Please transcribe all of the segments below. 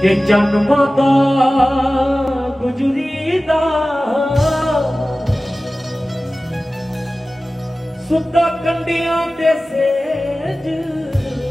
ਕਿ ਜਨਮਾਂ ਦਾ ਗੁਜਰੀ ਦਾ ਸੁੱਤਾ ਕੰਡਿਆਂ ਤੇ ਸੇਜ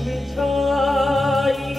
ਵਿਛਾਈ।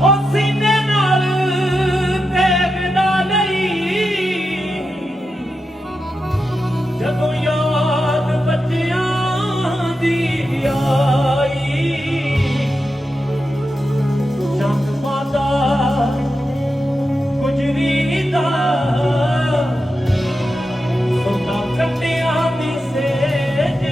ਉਹ ਸੀਨੇ ਨਾਲ ਤੇਗਦਾ ਨਹੀਂ ਜਦੋਂ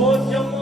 ਦੇ ਟੋਟੇ ਉਹ ਜਮੂ